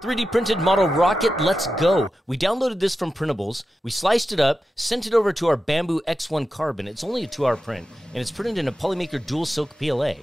3D printed model rocket, let's go. We downloaded this from Printables, we sliced it up, sent it over to our Bambu X1 Carbon. It's only a two hour print, and it's printed in a Polymaker Dual Silk PLA.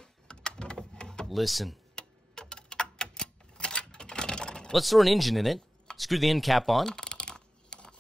Listen. Let's throw an engine in it, screw the end cap on.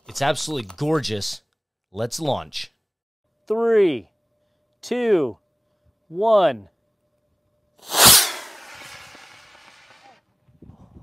It's absolutely gorgeous. Let's launch. Three, two, one.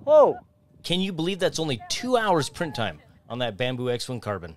Whoa! Can you believe that's only two hours print time on that Bambu X1 Carbon?